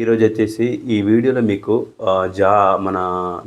ఈరోజు వచ్చేసి ఈ వీడియోలో మీకు జా మన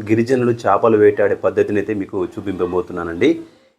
గిరిజనులు చేపలు వేటాడే పద్ధతిని అయితే మీకు చూపించబోతున్నానండి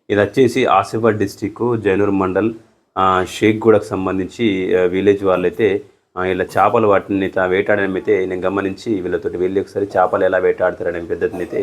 ఇది వచ్చేసి ఆసిఫాబాద్ డిస్టిక్ జైనూర్ మండల్ ఆ, షేక్గూడకు సంబంధించి విలేజ్ వాళ్ళైతే ఇలా చేపలు వాటిని ఇట్లా వేటాడడం అయితే నేను గమనించి వీళ్ళతో వెళ్ళి ఒకసారి చేపలు ఎలా వేటాడతారనే పద్ధతిని అయితే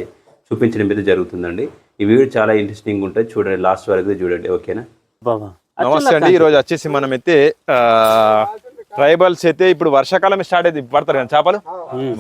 చూపించడం అయితే జరుగుతుందండి. ఈ వీడియో చాలా ఇంట్రెస్టింగ్ ఉంటుంది. చూడండి లాస్ట్ వరకు చూడండి. ఓకేనా? బాబా. నమస్తే అండి. ఈరోజు వచ్చేసి మనం అయితే ట్రైబల్స్ అయితే ఇప్పుడు వర్షాకాలం స్టార్ట్ అయితే పడతారు కదా చేపలు?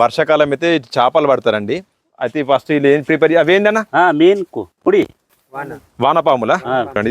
వర్షాకాలం అయితే చేపలు పడతారండి. అయితే ఫస్ట్ వీళ్ళు ఏం ప్రిపేర్ అవేందన్నా ఆ, మెయిన్కు పుడి. వానపాములా?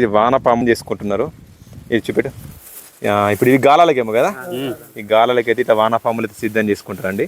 ఇది వానపాము చేసుకుంటున్నారు. ఇది చూపెట్టు. ఇప్పుడు ఇది గాలాలకేమో కదా? ఈ గాలాలకైతే ఇట్లా వానపాములు అయితే సిద్ధం చేసుకుంటారండి.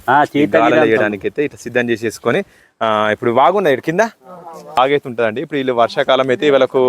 గాలాలు గిడ వేయడానికి అయితే ఇట్లా సిద్ధం చేసేసుకొని ఇప్పుడు వాగున్నాయి ఇక్కడ కింద? వాగైతే ఉంటుందండి ఇప్పుడు వీళ్ళు వర్షాకాలం అయితే వీళ్ళకు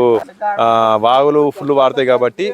ఆ, వాగులు ఫుల్ వాడతాయి కాబట్టి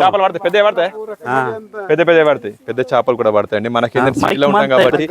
చేపలు పడతాయి పెద్ద పడతాయి పెద్ద పెద్ద పడతాయి పెద్ద చేపలు కూడా పడతాయండి మనకి ఏంటంటే సిటీలో ఉంటాం కాబట్టి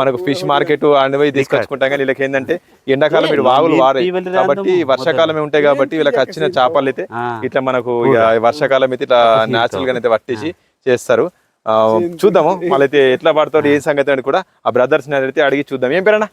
మనకు ఫిష్ మార్కెట్ అనేవి తీసుకొచ్చుకుంటాం. కానీ వీళ్ళకి ఏంటంటే ఎండాకాలం ఇటు వాగులు వారాయి కాబట్టి వర్షాకాలమే ఉంటాయి కాబట్టి వీళ్ళకి వచ్చిన చేపలు అయితే ఇట్లా మనకు ఇక వర్షాకాలం అయితే ఇట్లా న్యాచురల్గా అయితే పట్టేసి చేస్తారు. ఆ, చూద్దాము. వాళ్ళైతే ఎట్లా పడతారు ఏ సంగతి అని కూడా ఆ బ్రదర్స్ అయితే అడిగి చూద్దాం. ఏం పేరన్నా?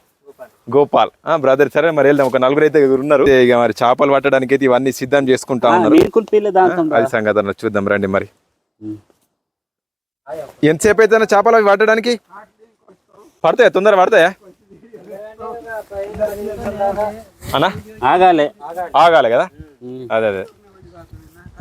గోపాల్. ఆ బ్రదర్ సరే మరి వెళ్దాం. ఒక నలుగురు అయితే ఉన్నారు. ఇక మరి చేపలు పట్టడానికి అయితే ఇవన్నీ సిద్ధం చేసుకుంటా ఉన్నారు. అది సంగతి చూద్దాం రండి మరి. ఎంతసేపు అయితే చేపలు అవి పట్టడానికి? పడతాయా? తొందర పడతాయా? అన్నా? ఆగాలే. ఆగాలి కదా? అదే అదే.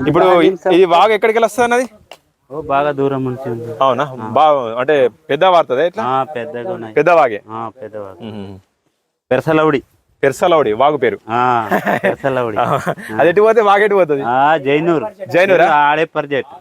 ఇప్పుడు ఇది బాగా ఎక్కడికి వెళ్ళి వస్తుంది అన్నది ఓ బాగా దూరం నుంచి అవునా? బాగా అంటే పెద్ద వాడుతుంది ఉన్నాయి. పెద్ద వాగే? పెరసలవుడి. పెరసలవుడి వాగు పేరు. అది ఎటు పోతే వాగెటు పోతుంది? ఆ జైనూర్. జైనూరా? ఆడే ప్రాజెక్ట్.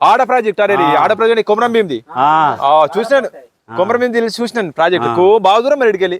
ఆడ ప్రాజెక్ట్ అరే ఆడ ప్రాజెక్ట్ కొమరం భీమ్ది. చూసినాను. కొమరం చూసినాను ప్రాజెక్ట్. కో బాగా దూరం మరి ఇటుకెళ్ళి.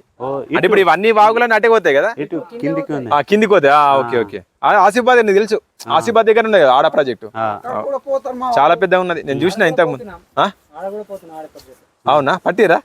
అంటే ఇప్పుడు ఇవన్నీ వాగులన్నీ అటే పోతాయి కదా? కిందికి పోతాయి. ఆ, ఓకే ఓకే. ఆసిఫాబాద్ నీకు తెలుసు. ఆసిఫాబాద్ దగ్గర ఉన్నాయి కదా ఆడ ప్రాజెక్టు? చాలా పెద్ద ఉన్నది. నేను చూసిన ఇంతకు ముందు ఆ? అవునా? పట్టిరా?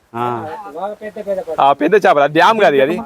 పెద్ద చేపల. డ్యామ్ కాదు అది.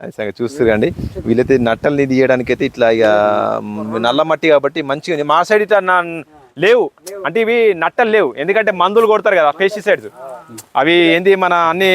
అది సంగతి చూస్తారు అండి వీళ్ళైతే నట్టల్ని తీయడానికి అయితే ఇట్లా ఇక నల్ల మట్టి కాబట్టి మంచిగా. మా సైడ్ ఇట్లా నా లేవు. అంటే ఇవి నట్టలు లేవు. ఎందుకంటే మందులు కొడతారు కదా పెస్టిసైడ్స్. అవి ఏంది మన అన్ని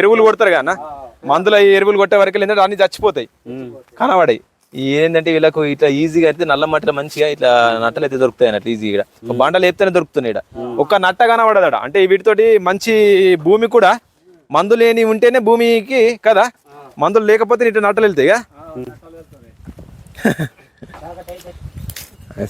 ఎరువులు కొడతారు కదా. మందులు అవి ఎరువులు కొట్టే వరకు ఏంటంటే అన్ని చచ్చిపోతాయి. కనబడాయి. ఏంటంటే వీళ్ళకు ఇట్లా ఈజీగా అయితే నల్ల మట్టిలో మంచిగా ఇట్లా నట్టలు అయితే దొరుకుతాయి అన్నట్లు ఈజీగా ఒక బండలు ఎత్తేనే దొరుకుతున్నాయి ఈడ. ఒక్క నట్ట కనబడదాడ అంటే వీటితోటి మంచి భూమి కూడా మందు లేని ఉంటేనే భూమికి కదా? మందులు లేకపోతే ఇట్లా నట్టలు వెళ్తాయి ఇక.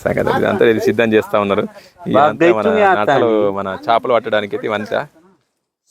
సంగతి అది అంతా సిద్ధం చేస్తా ఉన్నారు. నట్టలు మన చేపలు పట్టడానికి అయితే ఇవంతా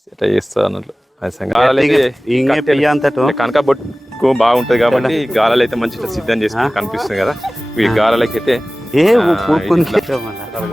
ఇట్లా చేస్తా అన్నట్లు అది సంగతి. బొట్టుకు బాగుంటది కాబట్టి గాలాలు అయితే మంచి సిద్ధం చేసుకుని కనిపిస్తుంది కదా. ఈ గాలాలకి అయితే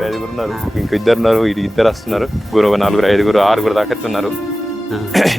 ఐదుగురు ఉన్నారు. ఇంక ఇద్దరు ఉన్నారు ఇది ఇద్దరు వస్తున్నారు. గురు నలుగురు ఐదుగురు ఆరుగురు దాకా అయితే ఉన్నారు.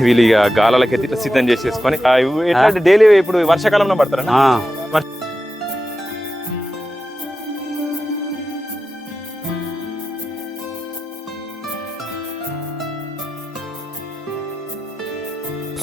వీళ్ళు ఇక గాలాలకి అయితే ఇట్లా సిద్ధం చేసేసుకొని డైలీ ఇప్పుడు వర్షాకాలంలో పడతారా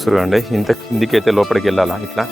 చూడండి. ఇంత కిందికి అయితే లోపలికి వెళ్ళాలా? ఇట్లా?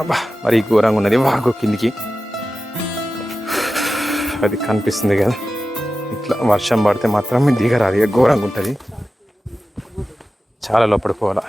అబ్బా మరి ఘోరంగా ఉన్నది. వాగు కిందికి. అది కనిపిస్తుంది కదా. ఇట్లా వర్షం పడితే మాత్రం దిగరాదు. ఘోరంగా ఉంటుంది. చాలా లోపలికి పోవాలా?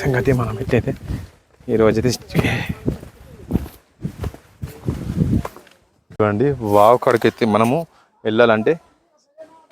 సంగతి మనం ఎట్లయితే ఈరోజు అయితే చూడండి వాగు కాడికైతే మనము వెళ్ళాలంటే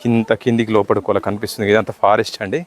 కింద కిందికి లోపడుకోవాలి కనిపిస్తుంది ఇదంతా ఫారెస్ట్ అండి.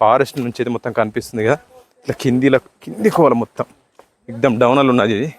ఫారెస్ట్ నుంచి అయితే మొత్తం కనిపిస్తుంది కదా. ఇట్లా కిందిలో కింది కోల మొత్తం. ఎక్దమ్ డౌనల్ ఉన్నది ఇది.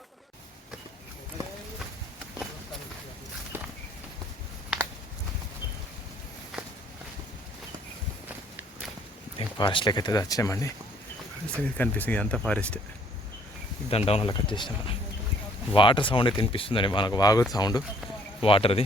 ఫారెస్ట్ అయితే వచ్చామండి. కనిపిస్తుంది ఇదంతా ఫారెస్ట్ దాని డౌన్ అలా కట్ చేసినాం. వాటర్ సౌండ్ అయితే వినిపిస్తుందండి మనకు వాగు సౌండ్ వాటర్ది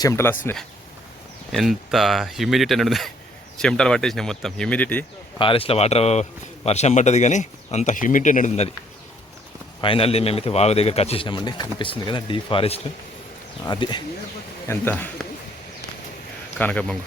చెమటలు వస్తున్నాయి. ఎంత హ్యూమిడిటీ అనేది చెమటలు పట్టేసినాయి మొత్తం. హ్యూమిడిటీ ఫారెస్ట్లో వాటర్ వర్షం పడ్డది కానీ అంత హ్యూమిడిటీ అనేది ఉన్నది ఫైనల్లీ మేమైతే వాగు దగ్గరికి వచ్చేసినామండి కనిపిస్తుంది కదా డీ ఫారెస్ట్ అది ఎంత కనకబంగు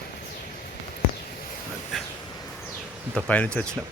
ఇంత పైనుంచి వచ్చినాం.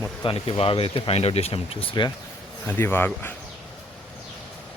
మొత్తానికి వాగు అయితే ఫైండ్ అవుట్ చేసినాం. చూస్తురుగా అది వాగు.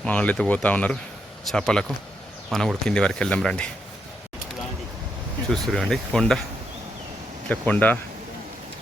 మన అయితే పోతా ఉన్నారు. చేపలకు మనం కూడా కింది వరకు వెళ్దాం రండి. చూస్తురు అండి కొండ. ఇట్లా కొండ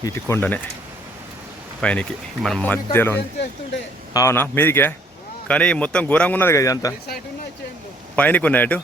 ఇటు కొండనే పైనకి. మన మధ్యలో. అవునా? మీదికే? కానీ మొత్తం ఘోరంగా ఉన్నది కదా ఇదంతా. పైనకి ఉన్నాయి అటు.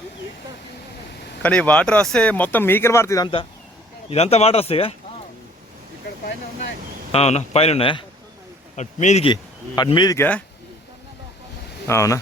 కానీ వాటర్ వస్తే మొత్తం మీకెళ్ళి పడుతుంది ఇదంతా. ఇదంతా వాటర్ వస్తాయా? అవునా? పైన ఉన్నాయా? అటు మీదికి? అటు మీదికా? అవునా.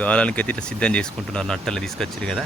గాలానికి అయితే ఇట్లా సిద్ధం చేసుకుంటున్నారు నట్టలు తీసుకొచ్చారు కదా.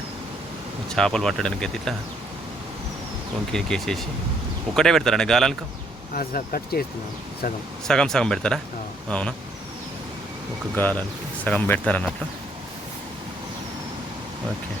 చేపలు పట్టడానికి అయితే ఇట్లా కొంకినికి వేసేసి ఒక్కటే పెడతారండి గాలానికి? కట్ చేస్తున్నాం సగం. సగం సగం పెడతారా? అవునా? ఒక గాలానికి సగం పెడతారు అన్నట్లు ఓకే.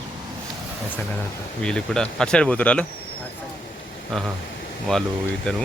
వీళ్ళు కూడా అటు సైడ్ పోతున్నారు. వాళ్ళు ఇద్దరు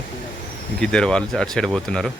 ఇంకిద్దరు వాళ్ళు అటు సైడ్ పోతున్నారు.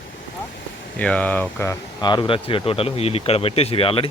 ఇక ఒక ఆరుగురు వచ్చి టోటల్ వీళ్ళు ఇక్కడ పెట్టేసిరు ఆల్రెడీ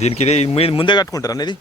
దీనికి ఇదే ముందే కట్టుకుంటారు అనేది?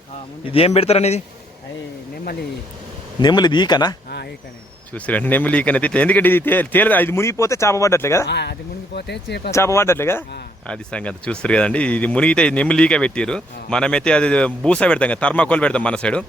ఇది ఏం పెడతారు అనేది? నెమ్మలి ఇది ఈకనా? చూసారండి నెమ్మలి ఇట్లా ఎందుకంటే ఇది తేలదు? ఇది మునిగిపోతే చేప పడ్డట్లే కదా? అది చేప పడ్డట్లే కదా? అది సంగతి చూస్తారు కదండి. ఇది మునిగితే నెమ్మలి ఈక పెట్టారు మనమైతే అది బూస పెడతాం కదా థర్మాకోల్ పెడతాం మన సైడు.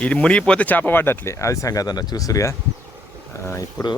ఇది మునిగిపోతే చేప పడ్డట్లే. అది సంగతి అన్న చూస్తారు కదా? ఆ, ఇప్పుడు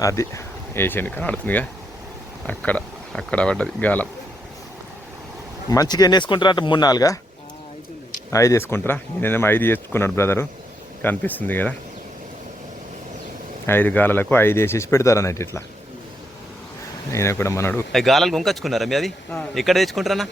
అది వేసాను కనబడుతుందిగా. అక్కడ అక్కడ పడ్డది గాలం. మంచిగా ఎన్ని వేసుకుంటారా అంటే? మూడు నాలుగా? ఐదు వేసుకుంటారా? నేనేమో ఐదు వేసుకున్నాడు బ్రదరు. కనిపిస్తుంది కదా. ఐదు గాలలకు ఐదు వేసేసి పెడతారు అన్నట్టు ఇట్లా. నేను కూడా మనడు. అవి గాలాలు కొనుకొచ్చుకున్నారా మీ అది? ఎక్కడ తెచ్చుకుంటారన్నా?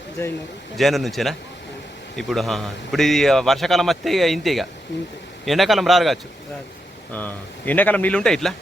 జైనూర్. నుంచేనా? ఇప్పుడు ఇప్పుడు ఇది వర్షాకాలం వస్తే ఇక ఇంతే. ఇక ఎండాకాలం రారు కావచ్చు? ఆ, ఎండాకాలం నీళ్ళు ఉంటాయి ఇట్లా?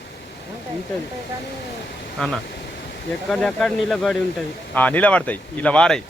అన్న. ఎక్కడెక్కడ నిలబడి ఉంటుంది? ఆ, నిలబడతాయి. ఇలా వారాయి.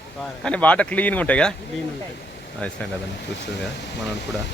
కానీ వాటర్ క్లీన్గా ఉంటాయి కదా? క్లీన్ ఉంటుంది అది కదన్న చూస్తుంది కదా. మనోడు కూడా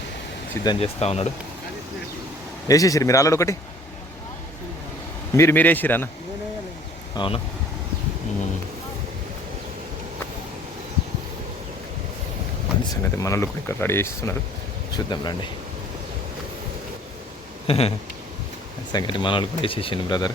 సిద్ధం చేస్తూ ఉన్నాడు. వేసేసారు మీరు ఆల్రెడీ ఒకటి? మీరు మీరు వేసిరా అన్న? అవునా. అది సంగతి. మనోళ్ళు కూడా ఇక్కడ రెడీ చేస్తున్నారు. చూద్దాం రండి. సంగతి మనోళ్ళు కూడా వేసేసిండు బ్రదర్.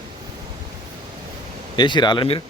వేసి ఆల్రెడీ మీరు?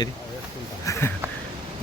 ఏది?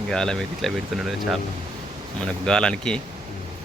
గాలం అయితే ఇట్లా పెడుతున్నాడు చాలా మనకు గాలానికి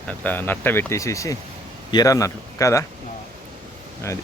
అట్లా నట్ట పెట్టేసేసి ఎరన్నట్లు కదా? అది.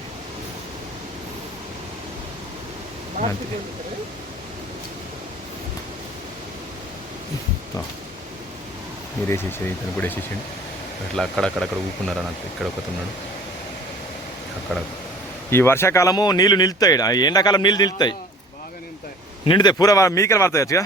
అంతే. మీరు వేసేసారు ఇతను కూడా వేసేసిండు అట్లా అక్కడక్కడక్కడ ఊపున్నారు అన్నట్టు ఇక్కడ ఒకతున్నాడు అక్కడ. ఈ వర్షాకాలము నీళ్ళు నిలుతాయి. ఎండాకాలం నీళ్ళు నిలుతాయి. నిండుతాయి పూర మీదికెళ్ళి పడతాయి వచ్చుగా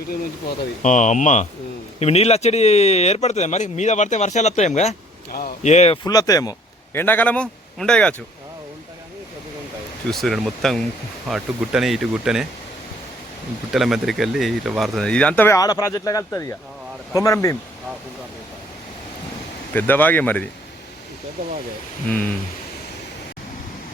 ఇటు నుంచి పోతుంది. అమ్మా. ఇవి నీళ్ళు వచ్చేది ఏర్పడుతుంది మరి? మీద పడితే వర్షాలు వస్తాయేమో ఏ ఫుల్ వస్తాయేమో. ఎండాకాలము ఉండవు కావచ్చు? చూస్తున్నాడు మొత్తం అటు గుట్టనే ఇటు గుట్టనే. గుట్టల మధ్యకి వెళ్ళి ఇట్లా వాడుతుంది ఇదంతా ఆడ ప్రాజెక్ట్లో కలుస్తుంది ఇక. కొమరం భీం. పెద్ద బాగే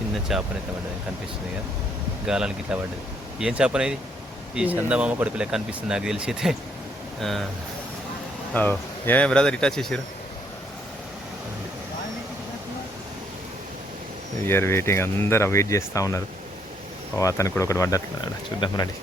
చిన్న చేపన ఇట్లా పడ్డది కనిపిస్తుంది కదా. గాలానికి ఇట్లా పడ్డది. ఏం చేప అనేది ఈ చందమామ కొడుకులే కనిపిస్తుంది నాకు తెలిసి అయితే ఏమే బ్రదర్ ఇట్లా చేసారు ఇయర్ వెయిటింగ్ అందరు వెయిట్ చేస్తూ ఉన్నారు. ఓ అతను కూడా ఒకటి పడ్డట్లున్నాడు. చూద్దాం రండి.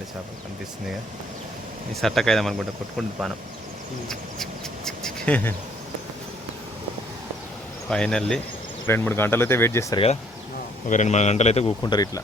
ఇప్పుడు చేప. కనిపిస్తుంది కదా. ఈ సట్టకాయదాం అనుకుంటా కొట్టుకుంటుంది పానం. ఫైనల్లీ రెండు మూడు గంటలు అయితే వెయిట్ చేస్తారు కదా. ఒక రెండు మూడు గంటలు అయితే కూక్కుంటారు ఇట్లా.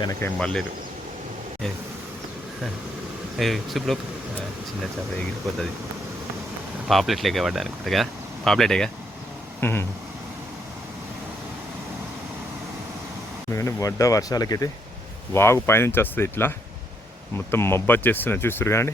వెనకేం పర్లేదు. ఇప్పుడు చిన్న చేప ఎగిరిపోతుంది. పాపులెట్ లేక పడ్డా అనుకుంటా కదా. పాపులెటేగా ఎందుకంటే వడ్డ వర్షాలకైతే వాగు పైనుంచి వస్తుంది ఇట్లా. మొత్తం మబ్బు వచ్చేస్తున్నాయి చూస్తారు కానీ.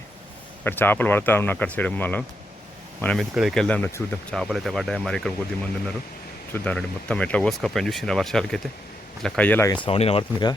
అక్కడ చేపలు పడతా ఉన్నాయి అక్కడ సైడ్ మనం మనం ఇక్కడికి వెళ్దాం చూద్దాం. చేపలు అయితే పడ్డాయి మరి ఇక్కడ కొద్ది మంది ఉన్నారు. చూద్దాం రండి. మొత్తం ఎట్లా కోసుకపోయింది చూసిన వర్షాలకైతే ఇట్లా కయ్యలాగే సౌండ్ పడుతుంది కదా.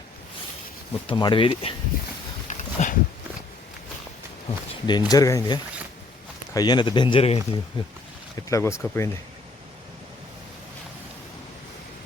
మొత్తం అడవేది. డేంజర్గా అయింది కయ్యనైతే డేంజర్గా అయింది. ఎట్లా కోసుకపోయింది.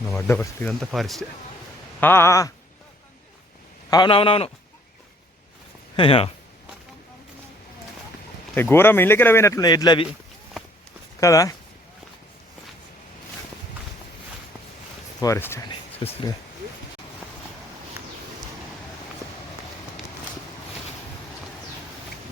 నా వడ్డ పరిస్థితి అంతా ఫారెస్ట్. అవునవునవును. ఘోరం ఇళ్ళకెళ్ళి పోయినట్లున్నాయి ఎడ్లు అవి. కదా? ఫారెస్ట్ అండి చూస్తున్నా.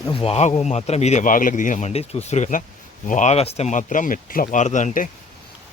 వాగు మాత్రం ఇదే వాగులకు దిగినామండి చూస్తారు కదా? వాగు వస్తే మాత్రం ఎట్లా వారుతుంది అంటే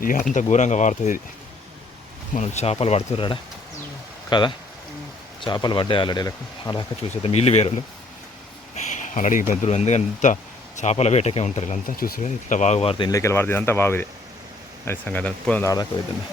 ఇక అంత ఘోరంగా వారుతుంది. ఇది మనం చేపలు పడుతున్నాడా? కదా? చేపలు పడ్డాయి ఆల్రెడీ అలాగ చూసేద్దాం. ఇల్లు వేరేలు ఆల్రెడీ పెద్దలు ఎందుకంటే అంతా చేపల వేటకే ఉంటారు వీళ్ళంతా. చూసి ఇట్లా వాగు వారుతుంది ఇళ్ళకి వారుతుంది ఇదంతా వాగుదే. అది సంగతి. పోతుంది ఆడదాకా పోతుంది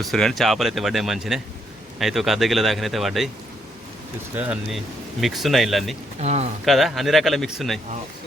చూస్తారు కానీ చేపలు అయితే పడ్డాయి మంచినే. అయితే ఒక అర్ధ కిలో దాకానైతే పడ్డాయి. చూస్తున్నా అన్ని మిక్స్ ఉన్నాయి ఇళ్ళు అన్ని. కదా అన్ని రకాల మిక్స్ ఉన్నాయి.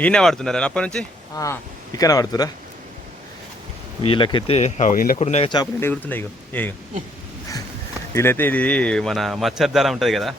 ఈయనే పడుతున్నారు అప్పటి నుంచి? ఇక్కడ పడుతురా వీళ్ళకైతే వీళ్ళకి కూడా ఉన్నాయి చేపలు? ఎగురుతున్నాయి ఇగో. ఇగో. వీళ్ళైతే ఇది మన మచ్చర్ జాల ఉంటుంది కదా?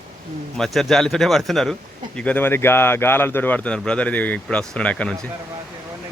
మచ్చర్ జాలితోటే పడుతున్నారు ఈ కొంతమంది గా గాలాలతో పడుతున్నారు బ్రదర్ ఇది ఇప్పుడు వస్తున్నాడు అక్కడ నుంచి.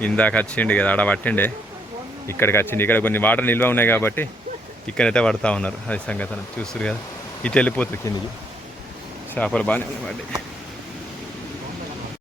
ఇందాక వచ్చిండు కదా ఆడ పట్టిండే. ఇక్కడికి వచ్చింది ఇక్కడ కొన్ని వాటర్ నిల్వ ఉన్నాయి కాబట్టి ఇక్కడైతే పడతా ఉన్నారు. అది సంగతి చూస్తారు కదా? ఇటు వెళ్ళిపోతుంది కిందికి. చేపలు బాగానే ఉన్నాయి.